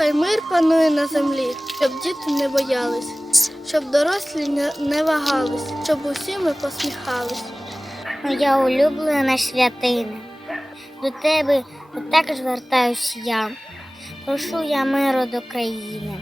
Хай мир панує на землі, щоб діти не боялись, щоб дорослі не- вагались, щоб усі ми посміхались. Моя улюблена святине, до тебе також звертаюсь я. Прошу я миру до країни,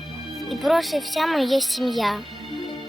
і прошу вся моя сім'я.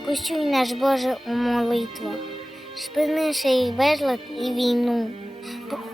Пущуй наш Боже у молитву, спини і безлад і війну.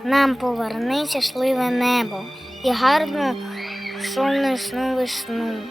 Нам поверни щасливе небо і гарну сонячну весну.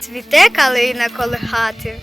Цвіте калина коло хати,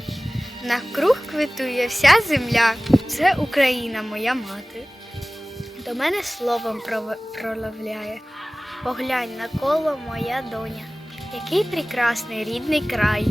навкруг квітує вся земля. Це Україна, моя мати. До мене словом проловляє. Поглянь на коло моя доня, який прекрасний рідний край.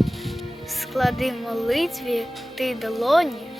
Склади молитві ти долоні,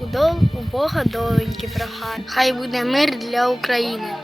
у, дол, у Бога доленьки прохай. Хай буде мир для України.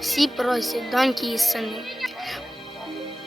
Всі просять, доньки і сини.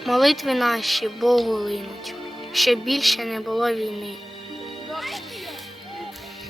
Молитви наші Богу линуть, щоб більше не було війни.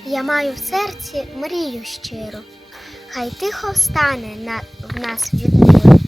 Я маю в серці мрію щиру, хай тихо встане на, в нас від миру.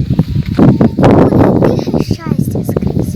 Буде тихе щастя скрізь,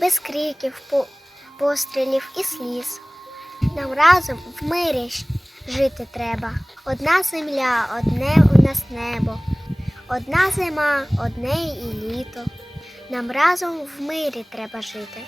без криків, по, пострілів і сліз. Нам разом в мирі жити треба. Одна земля, одне у нас небо, одна зима, одне і літо. Нам разом в мирі треба жити.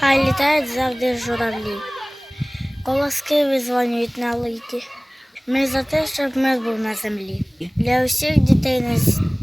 Хай літають завжди журавлі. Колоски визвонюють на литі. Ми за те, щоб мир був на землі. Для усіх дітей на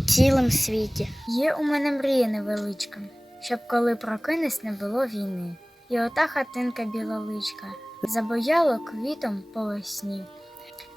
цілому світі. Є у мене мрія невеличка, щоб коли прокинусь, не було війни. І ота хатинка білоличка забояла квітом по весні,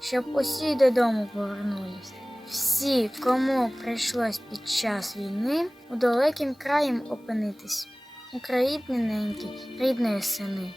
щоб усі додому повернулись. Всі, кому прийшлось під час війни, у далеким краєм опинитись. Україні ненькі, рідної сини,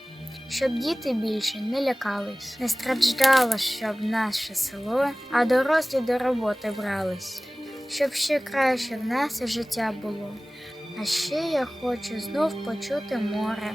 щоб діти більше не лякались, не страждало, щоб наше село, а дорослі до роботи брались, щоб ще краще в нас життя було. А ще я хочу знов почути море,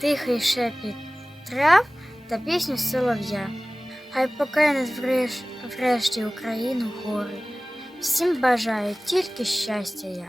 тихий шепіт трав та пісню солов'я. Хай покине вреш, врешті Україну гори. Всім бажаю тільки щастя я.